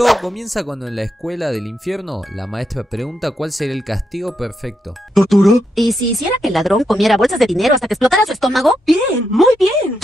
Todo comienza cuando en la escuela del infierno la maestra pregunta cuál sería el castigo perfecto. ¿Tortura? ¿Y si hiciera que el ladrón comiera bolsas de dinero hasta que explotara su estómago? Bien, muy bien.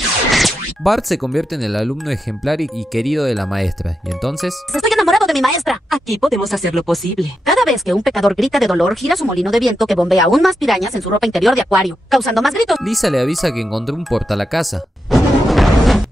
Bart se convierte en el alumno ejemplar y y querido de la maestra, y entonces Estoy enamorado de mi maestra. Aquí podemos hacer lo posible. Cada vez que un pecador grita de dolor, gira su molino de viento que bombea aún más pirañas en su ropa interior de acuario, causando más gritos. Lisa le avisa que encontró un portal a casa.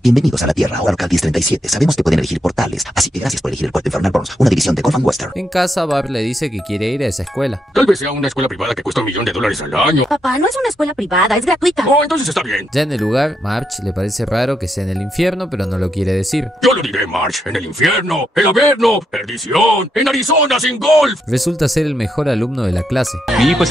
Bienvenidos a la Tierra, hora local 1037. Sabemos que pueden elegir portales, así que gracias por elegir el cuarto Infernal Bronze, una división de Golf and Western. En casa, Bart le dice que quiere ir a esa escuela. Tal vez sea una escuela privada que cuesta un millón de dólares al año. Papá, no es una escuela privada, es gratuita. Oh, entonces está bien. Ya en el lugar, March le parece raro que sea en el infierno, pero no lo quiere decir. Yo lo diré, March. En el infierno, el averno, perdición, en Arizona sin golf. Resulta ser el mejor alumno de la clase, Mi hijo es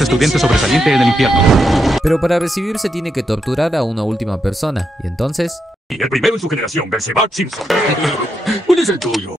estudiante sobresaliente en el infierno. pero para recibirse tiene que torturar a una última persona, y entonces Y el primero en su generación, Bersebat Simpson. ¿Cuál es el tuyo?